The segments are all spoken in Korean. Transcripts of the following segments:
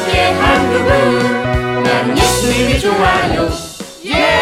함께 한국은 나는 예수님이 좋아요 예!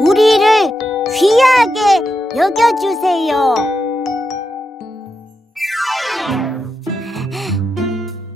우리를 귀하게 여겨주세요.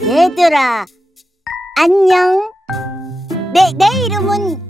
얘들아, 안녕. 내, 내 이름은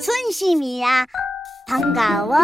순심이야. 반가워.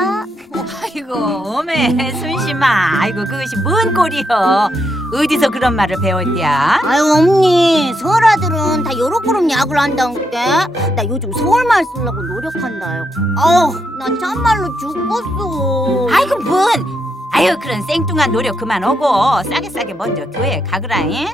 아이고 어메 순심아 아이고 그것이 뭔 꼴이여 어디서 그런 말을 배웠디야 아유, 언니, 서울 아들은 다 여러 그룹 약을 한다니까. 나 요즘 서울말 쓰려고 노력한다요. 아우, 난 참말로 죽겠어. 아이고 뭔 아유 그런 생뚱한 노력 그만 오고 싸게 싸게 먼저 교회 가그라잉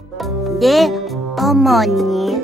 네, 어머니.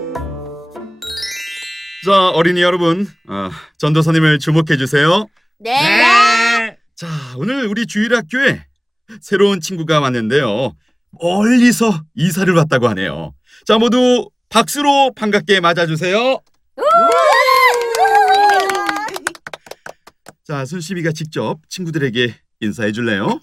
자, 어린이 여러분, 아, 전도사님을 주목해 주세요. 네. 자, 오늘 우리 주일 학교에 새로운 친구가 왔는데요. 멀리서 이사를 왔다고 하네요. 자, 모두 박수로 반갑게 맞아주세요. 자, 순심이가 직접 친구들에게 인사해 줄래요?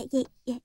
예, 예.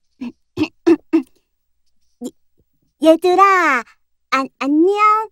얘들아, 안, 안녕.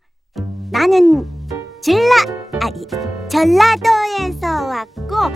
나는 전라, 아니, 전라도에서 왔고,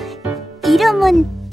이름은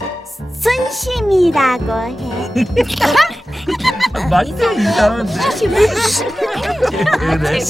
순심이라고 해. 맞죠? 이상한데. 그래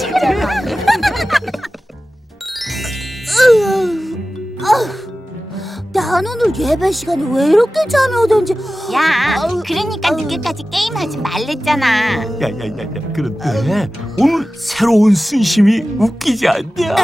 난 오늘 예배 시간에 왜 이렇게 잠이 오던지. 야 그러니까 늦게까지 게임하지 말랬잖아 야야야야 그런데 오늘 새로운 순심이 웃기지 않냐?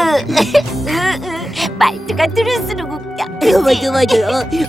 말투가 들을수록 웃겨 맞아, 맞아.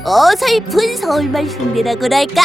어설픈 서울말 흉내라고랄까.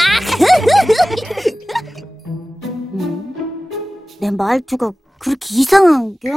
음, 내 말투가 그렇게 이상한 겨?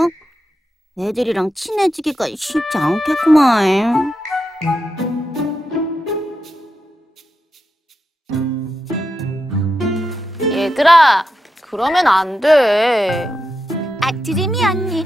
애들이랑 친해지기가 쉽지 않겠구만. 얘들아, 그러면 안 돼. 아 드림이 언니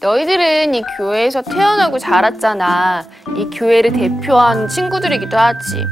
너희들은 이 교회에서 태어나고 자랐잖아. 이 교회를 대표하는 친구들이기도 하지.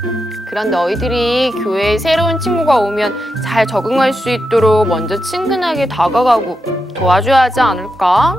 그런 너희들이 교회에 새로운 친구가 오면 잘 적응할 수 있도록 먼저 친근하게 다가가고 도와줘야 하지 않을까?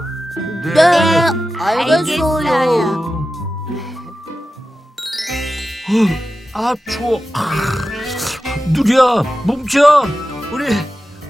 네, 알겠어요. 아 추워 아, 누리야 뭉쳐 우리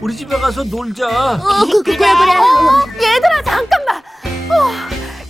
우리 집에 가서 놀자 어, 그, 그래, 그래. 얘들아, 잠깐만. 어,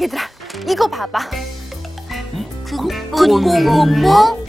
얘들아, 이거 봐봐. 뭐, 뭐?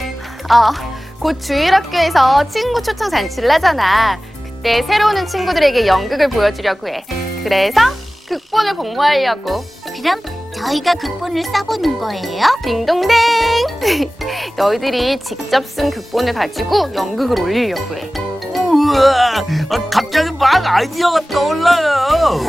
어, 곧 주일학교에서 친구 초청 잔치를 하잖아. 그때 새로 오는 친구들에게 연극을 보여주려고 해. 그래서 극본을 공모하려고. 그럼 저희가 극본을 써보는 거예요? 딩동댕! 너희들이 직접 쓴 극본을 가지고 연극을 올리려고 해. 우와 아, 갑자기 막 아이디어가 떠올라요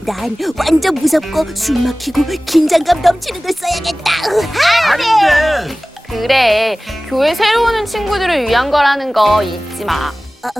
난 완전 무섭고 숨 막히고 긴장감 넘치는 걸 써야겠다. 안돼 그래, 교회 새로 오는 친구들을 위한 거라는 거 잊지 마. 어,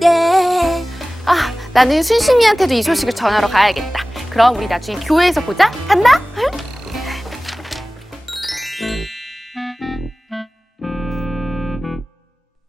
네. 아, 나는 순심이한테도 이 소식을 전하러 가야겠다. 그럼 우리 나중에 교회에서 보자. 간다.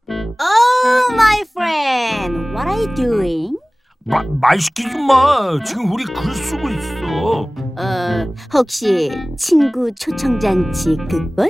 Oh, my friend, what are you doing? 마, 말 시키지 마 지금 우리 글 쓰고 있어 어, 혹시 친구 초청 잔치 극본?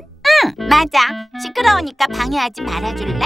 맞아 시끄러우니까 방해하지 말아줄래?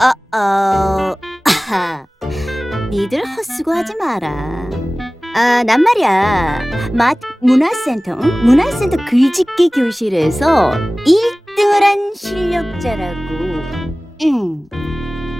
어, 어, 니들 헛수고하지 마라. 아, 난 말이야. 맛 문화센터, 응? 문화센터 글짓기 교실에서 1등을 한 실력자라고. 응.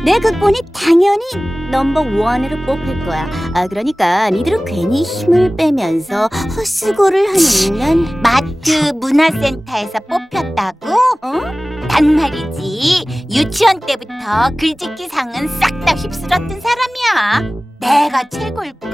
내 극본이 당연히 넘버 원으로 뽑힐 거야. 아, 그러니까 니들은 괜히 힘을 빼면서 헛수고를 하는 마트 문화센터에서 뽑혔다고? 어? 난 말이지 유치원 때부터 글짓기 상은 싹 다 휩쓸었던 사람이야 내가 최고일걸?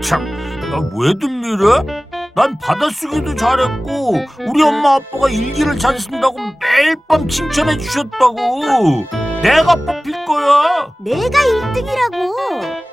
참나 왜 들리래? 난 받아쓰기도 잘했고 우리 엄마 아빠가 일기를 잘 쓴다고 매일 밤 칭찬해 주셨다고 내가 뽑힐 거야 내가 1등이라고.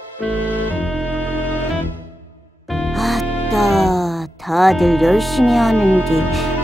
아따, 다들 열심히 하는데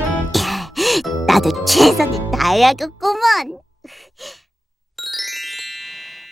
나도 최선을 다해야겠구만.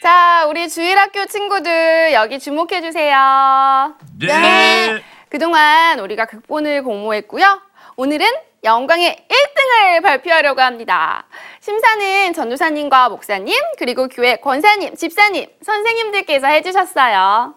자, 우리 주일학교 친구들 여기 주목해 주세요. 네. 그동안 우리가 극본을 공모했고요. 오늘은 영광의 1등을 발표하려고 합니다. 심사는 전도사님과 목사님, 그리고 교회 권사님, 집사님, 선생님들께서 해주셨어요.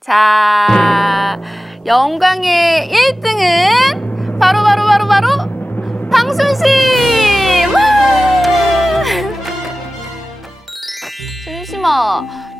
자, 영광의 1등은 바로 바로 바로 바로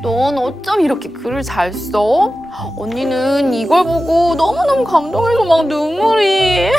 넌 어쩜 이렇게 글을 잘 써? 언니는 이걸 보고 너무너무 감동해서 막 눈물이.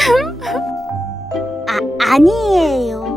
아, 아니에요.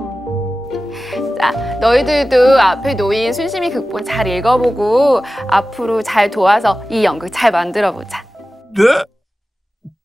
자, 너희들도 앞에 놓인 순심이 극본 잘 읽어보고 앞으로 잘 도와서 이 연극 잘 만들어 보자. 네?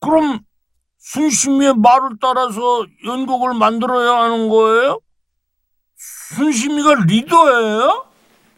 그럼 순심이의 말을 따라서 연극을 만들어야 하는 거예요? 순심이가 리더예요?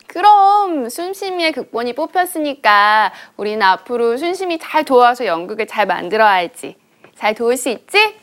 그럼 순심이의 극본이 뽑혔으니까 우리는 앞으로 순심이 잘 도와서 연극을 잘 만들어야지. 잘 도울 수 있지?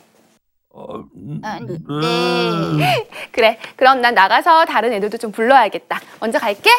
어, 아, 네. 그래. 그럼 난 나가서 다른 애들도 좀 불러야겠다. 먼저 갈게.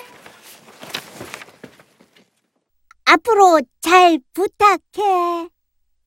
앞으로 잘 부탁해.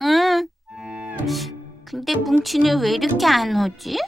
응. 근데 뭉치는 왜 이렇게 안 오지?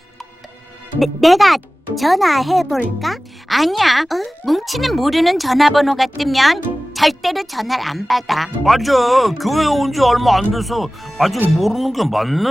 내, 내가 전화해 볼까? 아니야. 뭉치는 모르는 전화번호가 뜨면 절대로 전화를 안 받아. 맞아. 교회 온 지 얼마 안 돼서 아직 모르는 게 많네.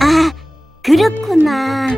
아, 그렇구나.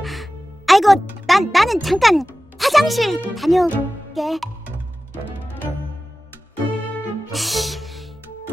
아이고, 난 나는 잠깐 화장실 다녀올게.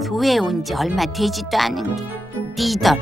교회에 온지 얼마 되지도 않은 게 리더라고.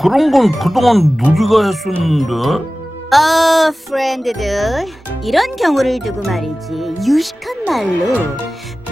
그런 건 그동안 누리가 했었는데. 어, 프렌드들. 이런 경우를 두고 말이지. 유식한 말로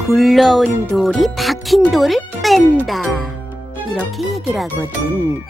굴러온 돌이 박힌 돌을 뺀다. 이렇게 얘기를 하거든.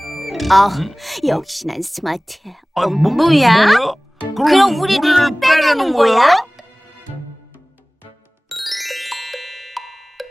아, 응? 역시 난 스마트해. 아, 어, 뭐, 뭐야? 뭐야? 그럼, 그럼 우리를 빼내는 거야?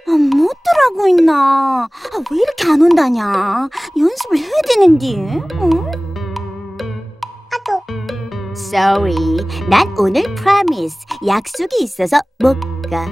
아, 뭐더라고 있나? 아, 왜 이렇게 안 온다냐? 연습을 해야 되는데. 어? Sorry, 난 오늘 promise 약속이 있어서 못 가.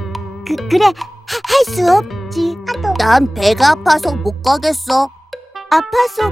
그 그래 할 수 없지. 아또. 난 배가 아파서 못 가겠어. 아파서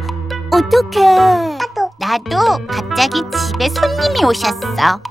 어떡해? 아또. 나도 갑자기 집에 손님이 오셨어.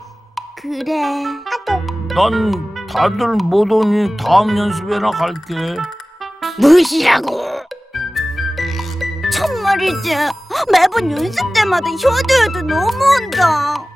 그래. 난 다들 못 오니 다음 연습회나 갈게. 무시라고. 참말이지. 매번 연습 때마다 효도해도 너무한다.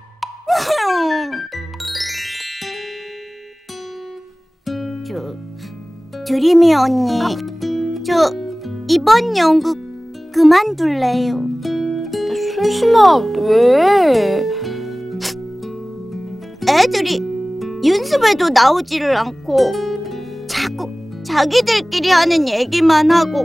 저 드림이 언니, 저 이번 연극 그만둘래요. 순심아, 왜? 애들이 연습에도 나오지를 않고 자꾸 자기들끼리 하는 얘기만 하고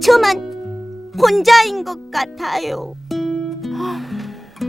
저만 혼자인 것 같아요.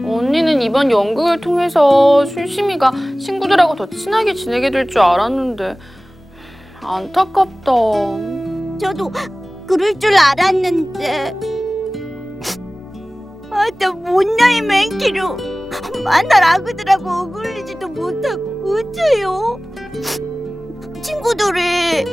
언니는 이번 연극을 통해서 순심이가 친구들하고 더 친하게 지내게 될 줄 알았는데 안타깝다. 저도 그럴 줄 알았는데 아나 못나이 맨키로 만날 아그들하고 어울리지도 못하고 어째요? 친구들이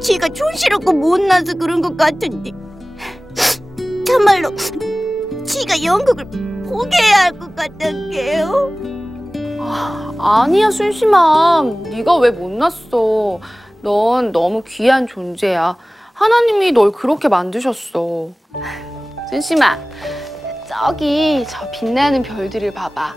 지가 촌스럽고 못나서 그런 것 같은데 정말로 지가 연극을 포기해야 할 것 같단게요. 아니야 순심아, 네가 왜 못났어? 넌 너무 귀한 존재야. 하나님이 널 그렇게 만드셨어. 순심아, 저기 저 빛나는 별들을 봐봐.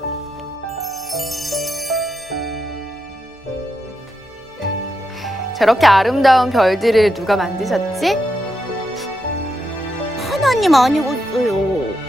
저렇게 아름다운 별들을 누가 만드셨지? 하나님 아니겠어요.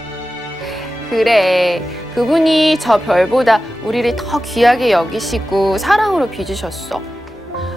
그래. 그분이 저 별보다 우리를 더 귀하게 여기시고 사랑으로 빚으셨어.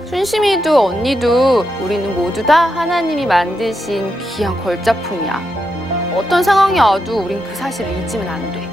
순심이도 언니도 우리는 모두 다 하나님이 만드신 귀한 걸작품이야. 어떤 상황이 와도 우린 그 사실을 잊으면 안 돼.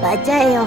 맞아요.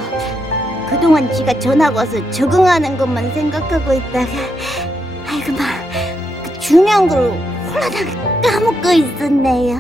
그동안 지가 전화 와서 적응하는 것만 생각하고 있다가 아이고 막 그 중요한 걸 홀라당 까먹고 있었네요.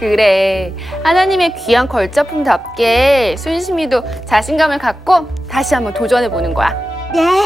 그래. 하나님의 귀한 걸작품답게 순심이도 자신감을 갖고 다시 한번 도전해 보는 거야. 네.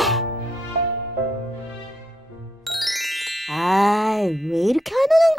아, 왜 이렇게 안 오는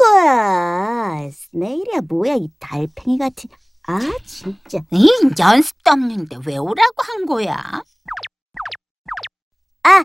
거야? 스네일이야 뭐야 이 달팽이 같은. 아, 진짜. 이 연습도 없는데 왜 오라고 한 거야? 아,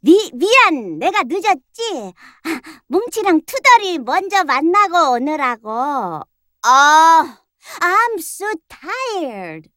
미, 미안. 내가 늦었지? 아, 뭉치랑 투덜이 먼저 만나고 오느라고. 아, I'm so tired.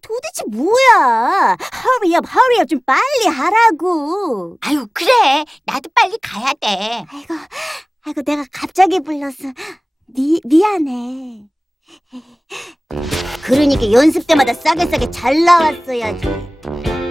도대체 뭐야? Hurry up, hurry up. 좀 빨리 하라고. 아유 그래 나도 빨리 가야 돼. 아이고, 아이고, 내가 갑자기 불러서 미, 미안해. 그러니까 연습 때마다 싸게 싸게 잘 나왔어야지.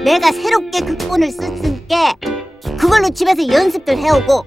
내가 새롭게 극본을 썼으니까 그걸로 집에서 연습들 해오고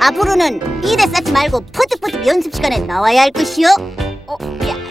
앞으로는 이대 쌓지 말고 퍼뜩퍼뜩 연습 시간에 나와야 할 것이요.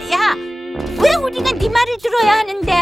어, 야, 야, 왜 우리가 네 말을 들어야 하는데?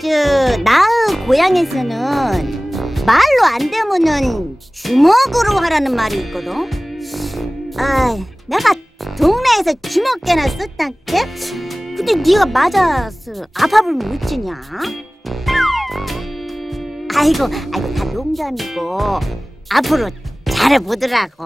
저 나의 고향에서는 말로 안 되면은 주먹으로 하라는 말이 있거든. 아, 내가 동네에서 주먹 개나 썼단께. 근데 네가 맞아서 아파불면 어쩌냐? 아이고, 아이고 다 농담이고 앞으로 잘해보더라고.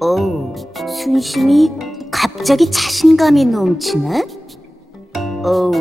오, 순심이 갑자기 자신감이 넘치네. 오,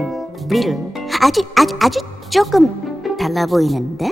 리를 아주 아주 아주 조금 달라 보이는데?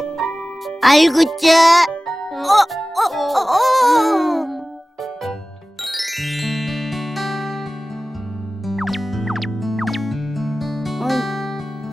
아이고 짜. 어, 어, 어, 어.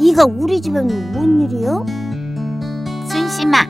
이가 우리 집엔 뭔 일이요? 순심아,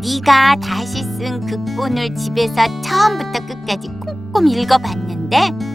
네가 다시 쓴 극본을 집에서 처음부터 끝까지 꼼꼼히 읽어봤는데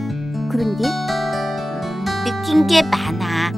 그런 게? 음, 느낀 게 많아.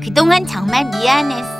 그동안 정말 미안했어.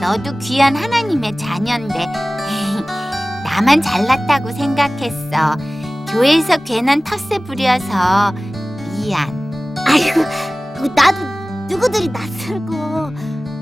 너도 귀한 하나님의 자녀인데 나만 잘났다고 생각했어. 교회에서 괜한 텃세 부려서 미안. 아이고, 그 나도 누구들이 낯설고,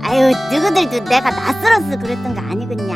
아유, 누구들도 내가 낯설어서 그랬던 거 아니겠냐.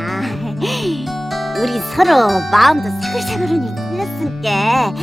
우리 서로 마음도 사글사글하니 풀렸으니까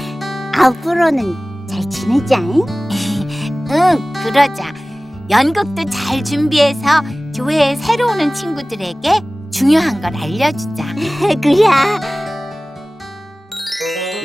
앞으로는 잘 지내자잉. 응, 그러자. 연극도 잘 준비해서 교회에 새로 오는 친구들에게 중요한 걸 알려주자. 그래.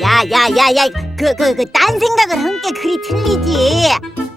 야, 야, 야, 야, 그, 그, 그, 딴 생각을 한 게 그리 틀리지.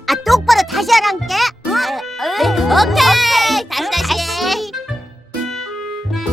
아, 똑바로 다시 하란게. 오케이, 다시 다시.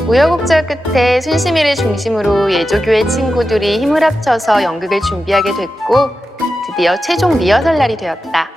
우여곡절 끝에 순심이를 중심으로 예조교회 친구들이 힘을 합쳐서 연극을 준비하게 됐고 드디어 최종 리허설 날이 되었다.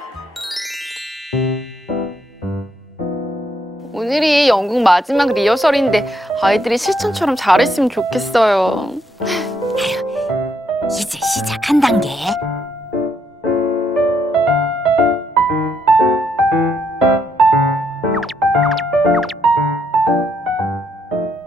오늘이 연극 마지막 리허설인데 아이들이 실천처럼 잘했으면 좋겠어요. 이제 시작한 단계.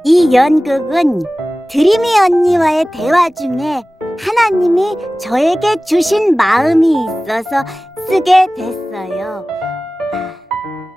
이 연극은 드리미 언니와의 대화 중에 하나님이 저에게 주신 마음이 있어서 쓰게 됐어요.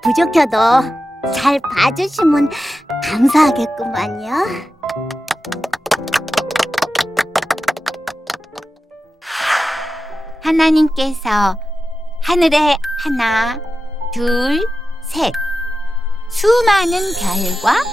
부족해도 잘 봐주시면 감사하겠구만요. 하나님께서 하늘에 하나, 둘, 셋 수많은 별과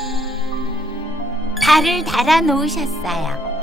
달을 달아 놓으셨어요.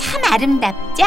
참 아름답죠?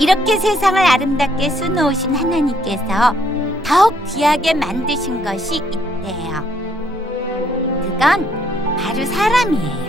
이렇게 세상을 아름답게 수놓으신 하나님께서 더욱 귀하게 만드신 것이 있대요. 그건 바로 사람이에요.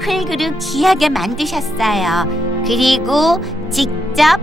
흙으로 귀하게 만드셨어요. 그리고 직접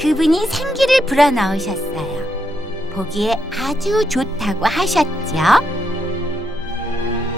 그분이 생기를 불어넣으셨어요. 보기에 아주 좋다고 하셨죠.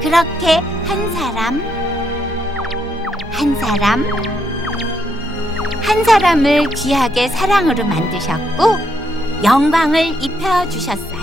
그렇게 한 사람, 한 사람, 한 사람을 귀하게 사랑으로 만드셨고 영광을 입혀주셨어요.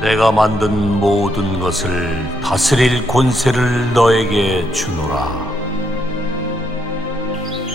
내가 만든 모든 것을 다스릴 권세를 너에게 주노라.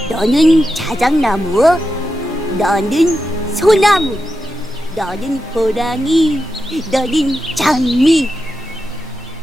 너는 자작나무, 너는 소나무, 너는 호랑이, 너는 장미.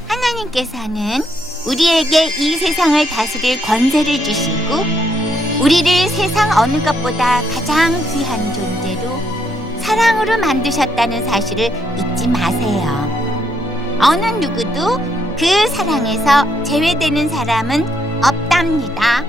하나님께서는 우리에게 이 세상을 다스릴 권세를 주시고 우리를 세상 어느 것보다 가장 귀한 존재로 사랑으로 만드셨다는 사실을 잊지 마세요. 어느 누구도 그 사랑에서 제외되는 사람은 없답니다.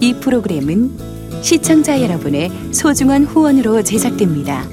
이 프로그램은 시청자 여러분의 소중한 후원으로 제작됩니다.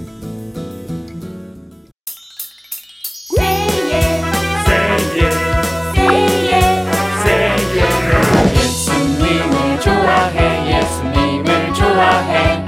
예수님을 좋아해 예수님을 좋아해.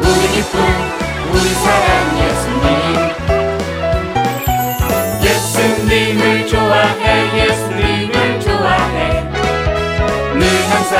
우리 기쁨 우리 사랑 예수님. 예수님을 좋아해 예수님을 좋아해. 늘 항상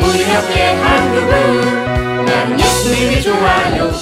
우리 옆에 한그 난 예수님이 좋아요.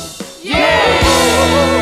예! Yeah!